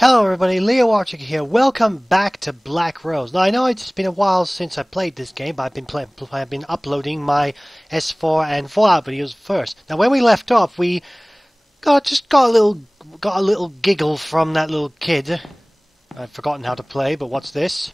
Hello everybody, Leo Arctica here. Welcome back to Black Rose. Now I know it's been a while since I played this game, but I've been play- I've been uploading my S4 and Fallout videos first. Now when we left off, we got just got a little got a little giggle from that little kid. I've forgotten how to play, but what's this?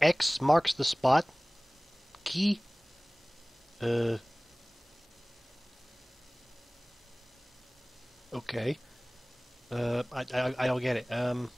X marks the spot. Key. Uh. Okay. Uh, I, I, I don't get it. Um,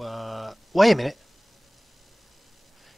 uh, wait a minute.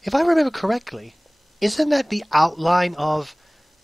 If I remember correctly, isn't that the outline of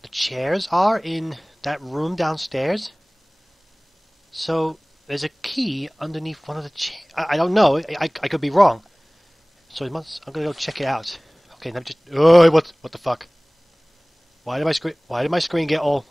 the chairs are in that room downstairs? So there's a key underneath one of the chairs. I, I don't know. I, I, I could be wrong. So must, I'm gonna go check it out. Okay, let me just. Oh, what what the fuck? Why did my screen? Why did my screen get all?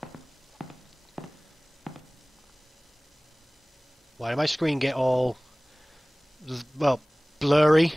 Why did my screen get all, well, blurry?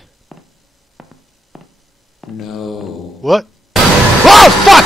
No. What? Oh, fuck!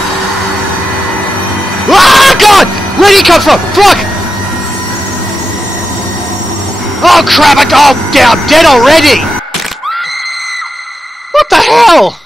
Ah, God! Where'd he come from? Fuck! Oh, crap! I, oh, damn, I'm dead already! What the hell?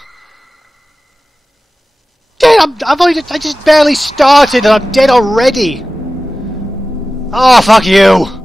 Dead, I'm, I've only just, I just barely started and I'm dead already! Oh, fuck you!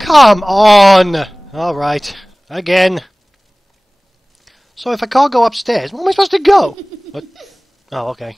Come on! Alright. Again. So if I can't go upstairs, where am I supposed to go? what? Oh, okay.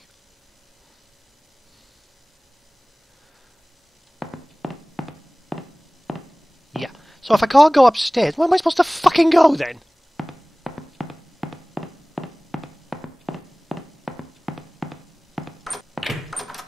Yeah. So if I can't go upstairs, where am I supposed to fucking go then?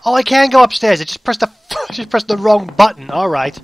Oh, I can go upstairs. I just pressed the just pressed the wrong button. All right.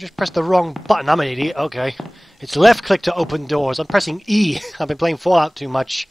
I just pressed the wrong button. I'm an idiot. Okay. It's left click to open doors. I'm pressing E. I've been playing Fallout too much.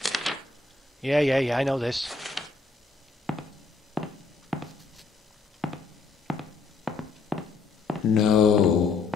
Yeah, yeah, yeah, I know this. No.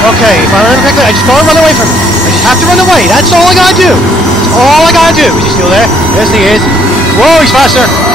Okay, if I remember correctly, I just gotta run away from him. I just have to run away. That's all I gotta do. That's all I gotta do. Is he still there? Yes, he is. Whoa, he's faster.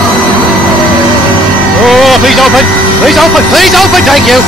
Oh, please open! Please open! Please open! Thank you!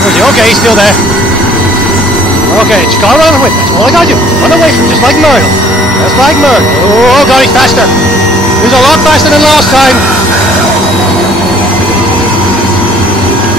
Where's he? Okay, he's still there. Okay, just gotta run away. That's all I gotta do. Run away from just like Myrtle. Just like Myrtle. Oh, God, he's faster. He's a lot faster than last time.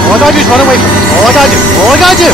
All I gotta do is run away from him. All I gotta do. All I gotta do.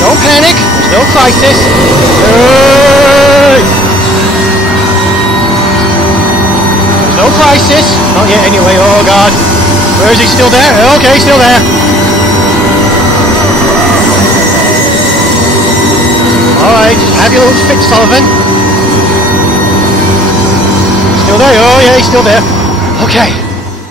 Don't panic. There's no crisis. Hey! No crisis. Not yet anyway. Oh god. Where is he? Still there? Okay, still there. Alright, just have your little fit, Sullivan. Still there? Oh yeah, he's still there. Okay.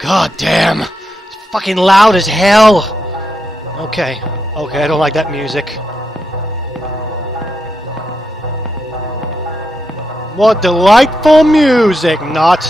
God damn. It's fucking loud as hell. Okay. Okay, I don't like that music. What delightful music, not.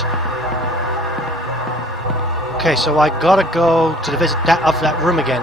Okay, so I gotta go to the visit that of that room again.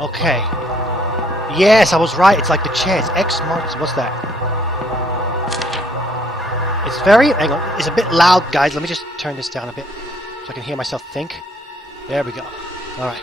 Okay. Yes, I was right. It's like the chairs. X marks. What's that? It's very. Hang on. It's a bit loud, guys. Let me just turn this down a bit so I can hear myself think. There we go. Alright.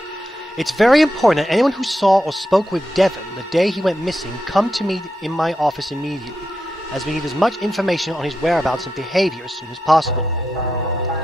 It's very important that anyone who saw or spoke with Devon the day he went missing come to me in my office immediately, as we need as much information on his whereabouts and behavior as soon as possible.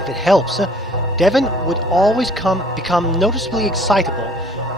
If it helps, uh, Devon would always come become noticeably excitable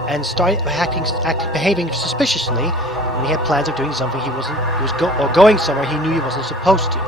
and start acting, act, behaving suspiciously when he had plans of doing something he wasn't he was go, or going somewhere he knew he wasn't supposed to.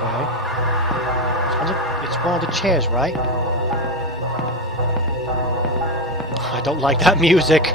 Okay. It's one of the chairs, right? Don't like that music.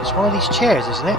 It's one of these chairs, isn't it?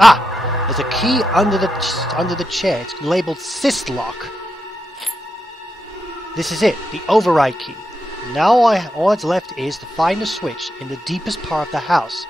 Ah! There's a key under the under the chair. It's labeled Syslock. This is it, the override key. Now I, all that's left is to find a switch in the deepest part of the house.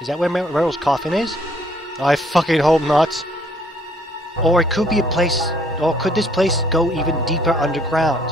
Is that where Mer- Myrtle's coffin is? I fucking hope not. Or it could be a place, or could this place go even deeper underground?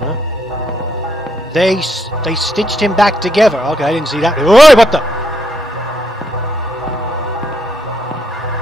Huh? They they stitched him back together. Okay, I didn't see that. Oi, what the?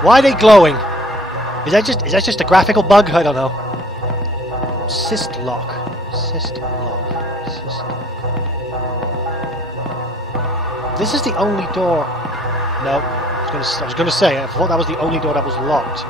Why are they glowing? Is that just is that just a graphical bug? I don't know. Syslock. Cyst lock. Syslock. This is the only door. No, I was gonna I was gonna say I thought that was the only door that was locked.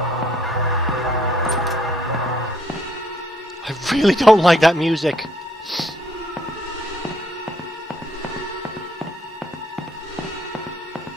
Really don't like that music.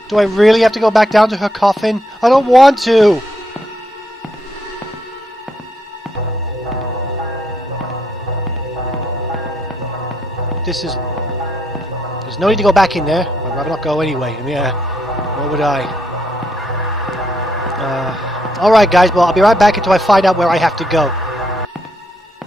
Do I really have to go back down to her coffin? I don't want to! This is... There's no need to go back in there. I'd rather not go anyway. Yeah, nor would I. Uh, Alright guys, well I'll be right back until I find out where I have to go.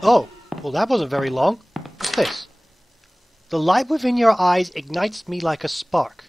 Oh, well that wasn't very long. What's this? The light within your eyes ignites me like a spark.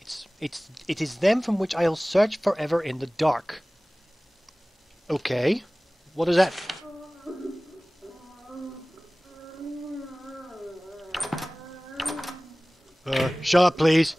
It's it's it is them from which I'll search forever in the dark. Okay. What is that? Uh, shut up, please.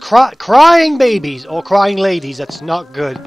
Cry- crying babies or crying ladies. That's not good.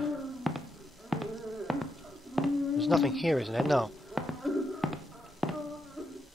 There's nothing here, isn't it? No.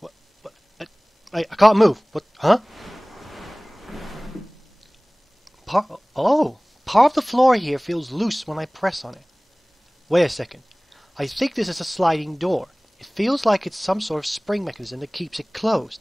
What? what I, I, can't move. What? Huh? Part. Oh, part of the floor here feels loose when I press on it. Wait a second. I think this is a sliding door. It feels like it's some sort of spring mechanism that keeps it closed.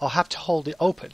I'll have to hold it open.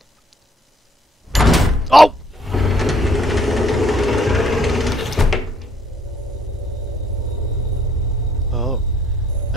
Oh.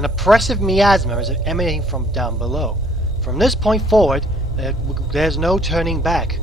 An oppressive miasma is emanating from down below. From this point forward, uh, there, there's no turning back.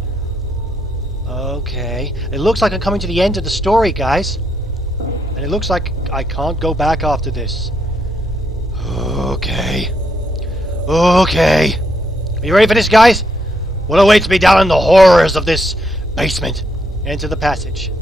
Okay. It looks like I'm coming to the end of the story, guys. And it looks like I can't go back after this. Okay. Okay. Are you ready for this, guys? What awaits me down in the horrors of this basement? Enter the passage.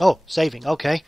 Oh, saving. Okay.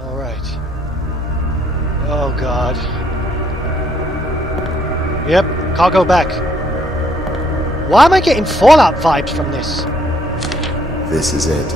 Alright. Oh, God. Yep, can't go back. Why am I getting Fallout vibes from this? This is it.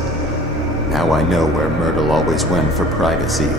Now I know where Myrtle always went for privacy.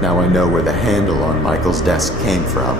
Now I know where the handle on Michael's desk came from.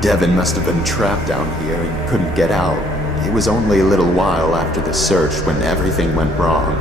Devin must have been trapped down here and couldn't get out. It was only a little while after the search when everything went wrong.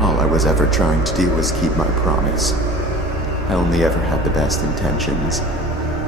All I was ever trying to do was keep my promise. I only ever had the best intentions,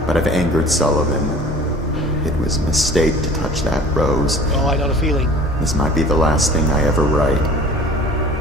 but I've angered Sullivan. It was a mistake to touch that rose. Oh, I know the feeling. This might be the last thing I ever write.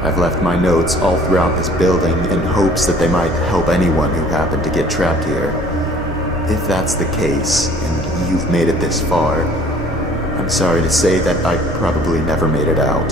I've left my notes all throughout this building in hopes that they might help anyone who happened to get trapped here. If that's the case, and you've made it this far, I'm sorry to say that I probably never made it out.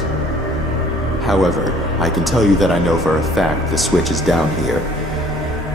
However, I can tell you that I know for a fact the switch is down here.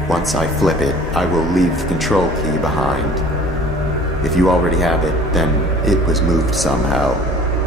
Once I flip it, I will leave the control key behind. If you already have it, then it was moved somehow.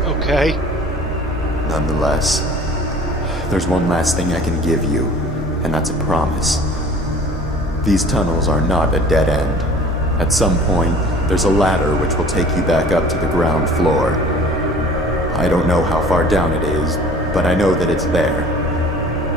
Okay. Nonetheless, there's one last thing I can give you, and that's a promise. These tunnels are not a dead end. At some point, there's a ladder which will take you back up to the ground floor. I don't know how far down it is, but I know that it's there.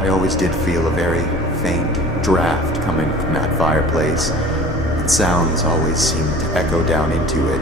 I always did feel a very faint draft coming from that fireplace, and sounds always seemed to echo down into it.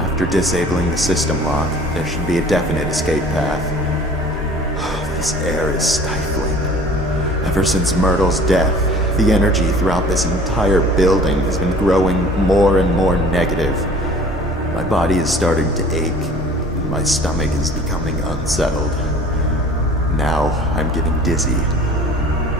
After disabling the system lock, there should be a definite escape path. This air is stifling. Ever since Myrtle's death, the energy throughout this entire building has been growing more and more negative. My body is starting to ache, and my stomach is becoming unsettled. Now I'm getting dizzy.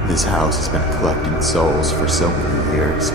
This house has been collecting souls for so many years.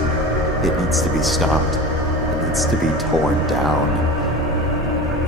It needs to be stopped. It needs to be torn down.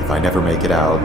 If I never make it out,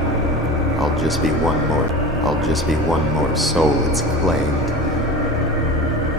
I'll just be one more. I'll just be one more soul it's claimed.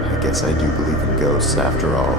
I guess I do believe in ghosts after all.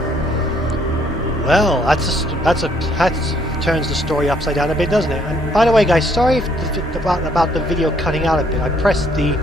Well, that's a, that's a that turns the story upside down a bit, doesn't it? And by the way, guys, sorry the, about about the video cutting out a bit. I pressed the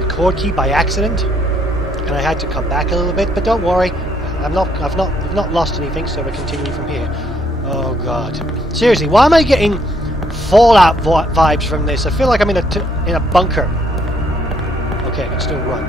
record key by accident, and I had to come back a little bit. But don't worry, I'm not I've not I've not lost anything, so we're continuing from here. Oh God, seriously, why am I getting Fallout vibes from this? I feel like I'm in a in a bunker. Okay, I can still run.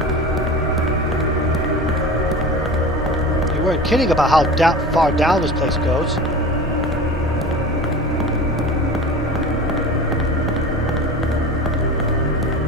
You weren't kidding about how da- far down this place goes.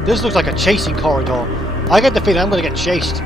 This looks like a chasing corridor. I get the feeling I'm going to get chased.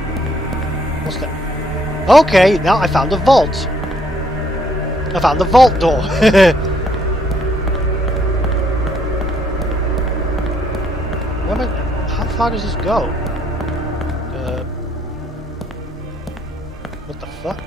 What's that? Okay, now I found the vault. I found the vault door. How far does this go? Uh, what the fuck?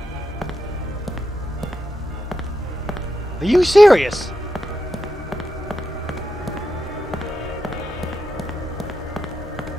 Are you serious?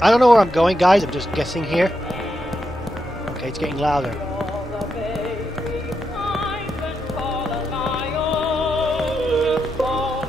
I don't know where I'm going, guys. I'm just guessing here. Okay, it's getting louder.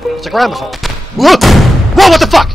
It's a gramophone. Whoa! Whoa, what the fuck?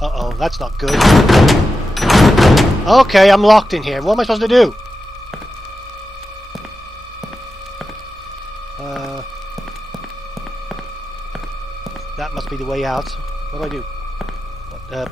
Uh-oh, that's not good. Okay, I'm locked in here. What am I supposed to do? Uh... That must be the way out. What do I do? Uh...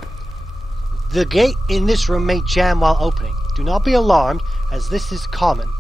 The gate in this room may jam while opening. Do not be alarmed, as this is common.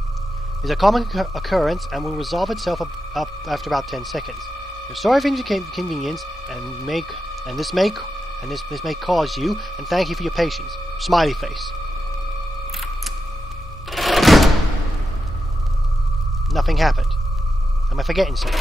It's a common occur- occurrence and will resolve itself up, up after about 10 seconds. You're sorry for inconvenience and make and this may and this this may cause you and thank you for your patience. Smiley face. Nothing happened. Am I forgetting something?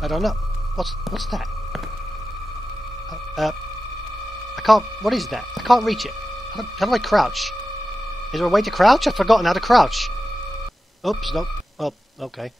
I don't know. What's what's that? Can't. What is that? I can't reach it. How do, how do I crouch? Is there a way to crouch? I've forgotten how to crouch. Oops, nope. Oh, okay.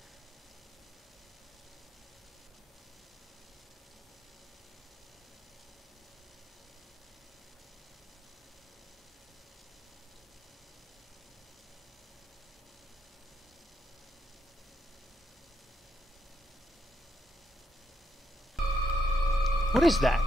What is that?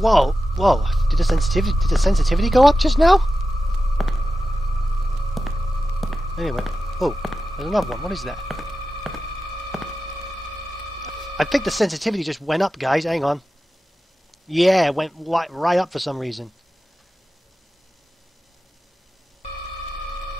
Whoa, whoa! Did the sensitivity did the sensitivity go up just now? Anyway, oh, there's another one. What is that? I think the sensitivity just went up, guys. Hang on. Yeah, it went right up for some reason.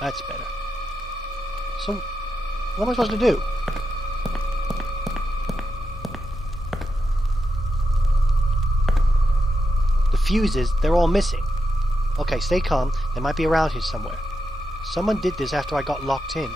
That's better. So, what am I supposed to do? Fuses, they're all missing. Okay, stay calm. They might be around here somewhere. Someone did this after I got locked in.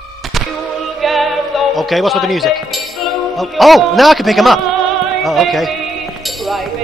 Okay, what's with the music? Oh, oh, now I can pick him up. Oh, okay.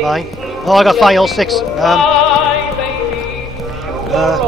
Fine. Oh, I got fine all six. Um, uh,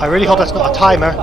I really hope that's not a timer.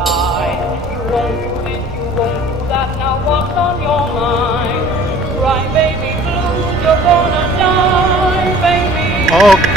Oh,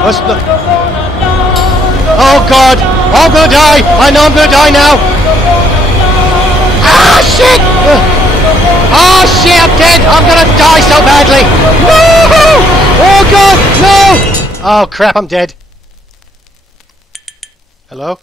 the... Oh God! I'm gonna die! I know I'm gonna die now! Ah shit! Oh shit! I'm dead! I'm gonna die so badly! No! Oh God! No! Oh crap! I'm dead. Hello?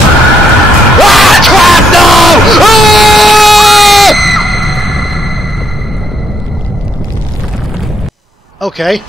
Ah crap! No! Ah! Okay.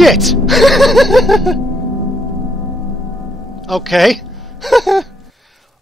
Shit! okay. At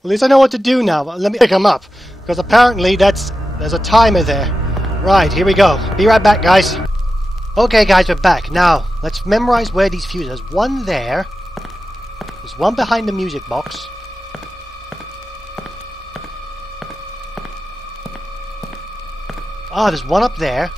least I know what to do now. Let me pick him up. Because apparently that's there's a timer there. Right, here we go. Be right back, guys. Okay, guys, we're back. Now, let's memorize where these fuses. There's one there. There's one behind the music box. Ah, there's one up there.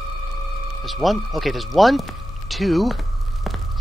There's one. Okay, there's one, two,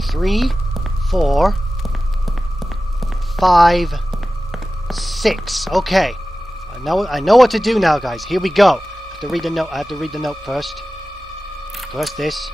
three, four, five, six. Okay. I know I know what to do now, guys. Here we go. I have to read the note. I have to read the note first. First this.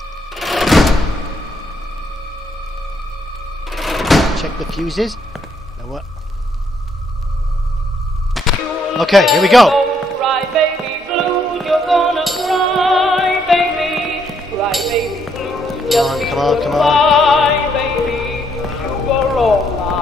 Check the fuses. Now what? Okay, here we go. On, come on, come on.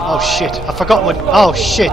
Oh shit! I forgot what. Oh shit!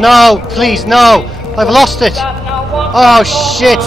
No, please, no! I've lost it. Oh shit!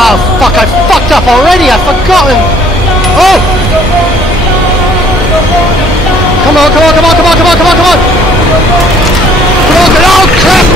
Oh fuck! I fucked up already. I've forgotten. Oh! Come on! Come on! Come on! Come on! Come on! Come on! Come on! Oh crap!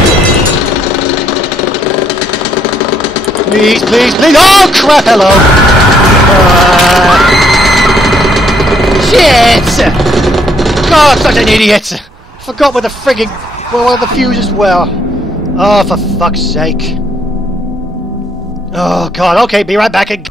Please! Please! Please! Oh crap! Hello. Uh, shit! God, such an idiot. Forgot where the frigging where the fuses were. Oh, for fuck's sake. Oh god, okay, be right back again.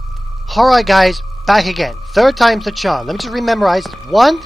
Alright guys, back again. Third time's the charm. Let me just rememorize. One,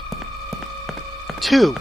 two,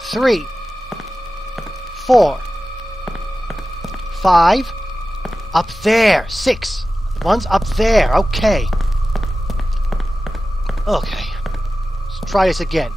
three, four, five, up there, six. One's up there, okay. Okay. Let's try this again.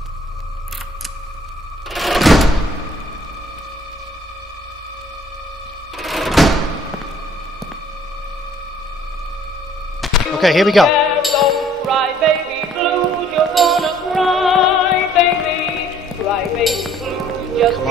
Okay, here we go.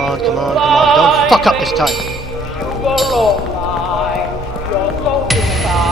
On, come on, come on. Don't fuck up this time.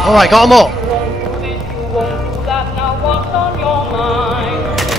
Alright, got mind?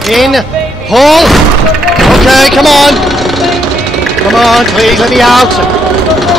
In. Pull. Okay, come on. Come on, please, let me out.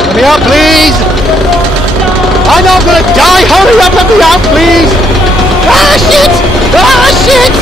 Let me out, please. I know I'm gonna die. Hurry up, let me out, please. Ah, shit. Ah, shit.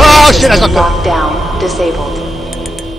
Oh, shit, that's not good. Lockdown disabled.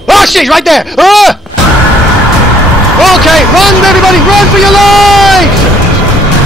Oh, shit, right there. Ah! Okay, run, everybody, run for your lives.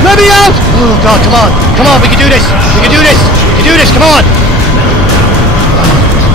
Let me out. Oh, God, come on. Come on, we can do this. We can do this. We can do this, come on.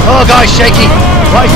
Oh, God, he's shaky. Right.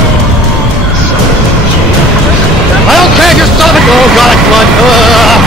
I don't care if you're Sullivan. Oh, God, come on. Ugh.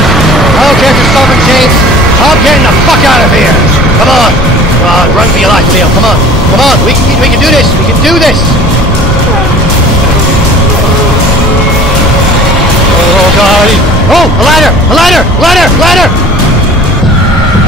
I don't care if you're Sullivan James. I'm getting the fuck out of here. Come on. Come on, run for your life, Leo. Come on. Come on. We can, we can do this. We can do this. Oh, God. Oh, a ladder. A ladder. Ladder. Ladder.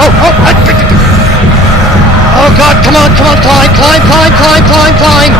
Oh, oh. I, oh, God. Come on. Come on. Climb. Climb. Climb. Climb. Climb. Climb.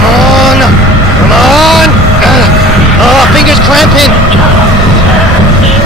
Come on. Come on. Uh, oh, fingers cramping.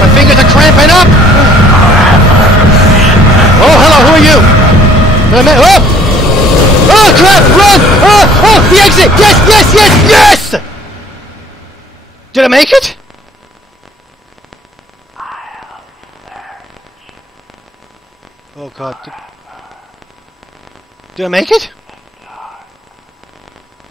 My fingers are cramping up. Oh, hello. Who are you? Did I ma- Oh! Oh, crap! Run! Oh, oh, the exit! Yes, yes, yes, yes! Did I make it? Oh god. Did, did I make it?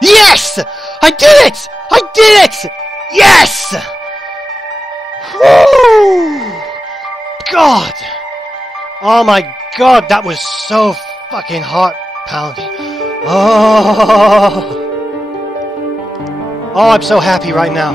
Yes! I did it! I did it! Yes! Woo! God! Oh my god, that was so fucking heart pounding. Oh! Oh, I'm so happy right now.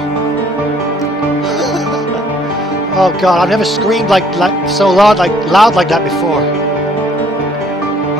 oh god, I've never screamed like, like so loud like loud like that before.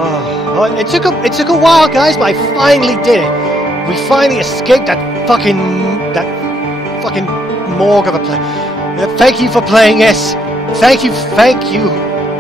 Oh, oh, it took a it took a while, guys, but I finally did it. We finally escaped that fucking that fucking morgue of a place. Uh, thank you for playing this. Thank you, thank you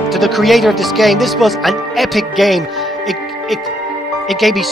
to the creator of this game. This was an epic game. It it it gave me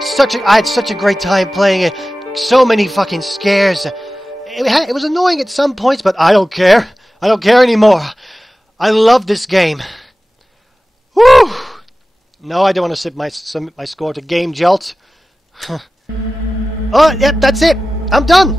such a I had such a great time playing it. So many fucking scares. It, had, it was annoying at some points, but I don't care. I don't care anymore. I love this game. Woo! No, I don't want to submit my submit my score to Game Jolt. oh, yep, that's it. I'm done.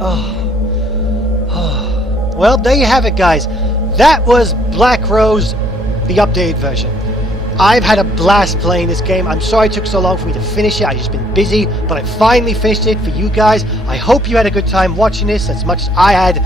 Oh. oh. Well, there you have it, guys. That was Black Rose, the updated version. I've had a blast playing this game. I'm sorry it took so long for me to finish it. I've just been busy, but I finally finished it for you guys. I hope you had a good time watching this as much as I had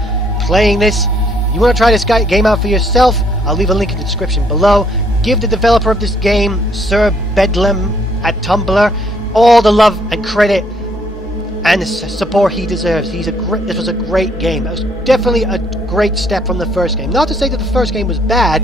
playing this. You want to try this game out for yourself? I'll leave a link in the description below. Give the developer of this game, Sir Bedlam at Tumblr, all the love and credit and support he deserves. He's a great. This was a great game. It was definitely a great step from the first game. Not to say that the first game was bad,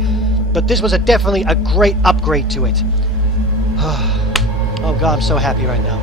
but this was a definitely a great upgrade to it. oh god, I'm so happy right now.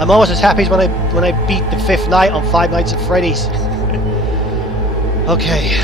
I'm almost as happy as when I when I beat the fifth night on Five Nights at Freddy's. okay,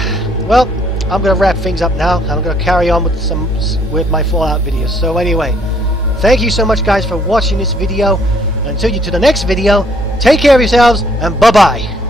well, I'm gonna wrap things up now, and I'm gonna carry on with some with my Fallout videos. So anyway, thank you so much, guys, for watching this video. Until you to the next video, take care of yourselves, and bye bye.